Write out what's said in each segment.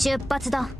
出発だ。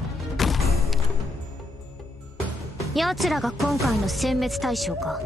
奴らが今回の殲滅対象か。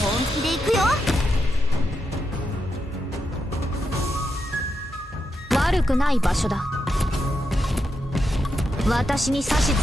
本気で行くよ。悪くない場所だ。私に指図する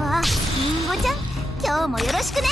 わありんごちゃん。今日もよろしくね。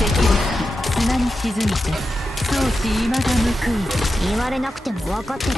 敵は砂に沈みて相思未だ報い言われなくても分かってる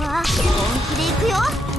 わあ本気で行くよ。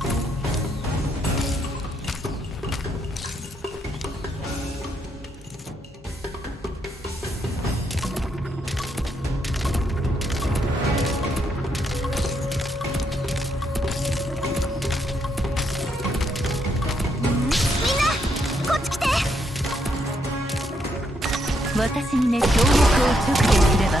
私にね強力を直ですれば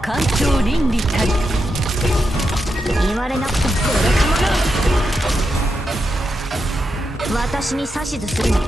環境倫理たり言われなくてもそれかも。な私に指図するなわ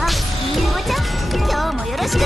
ありんごちゃん今日もよろしくね。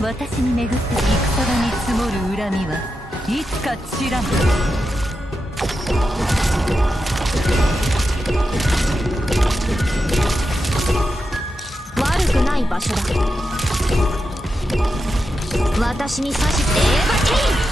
私に巡った戦場に積もる恨みはいつか散らぬ悪くない場所だ。私に指図エーバティ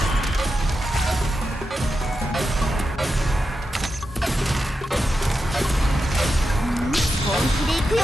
本気で行くよ。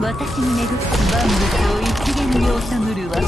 私に巡った万物を一元に収むるは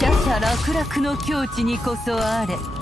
社々楽々の境地にこそあれ。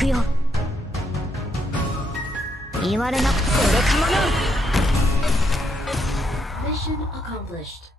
くよ。言われなくてそれかもな Mission accomplished.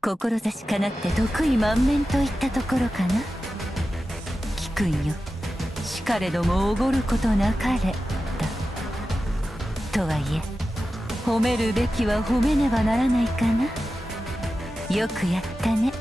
志かなって得意満面といったところかな。聞くんよ。しかれどもおごることなかれだ。とはいえ褒めるべきは褒めねばならないかな。よくやったね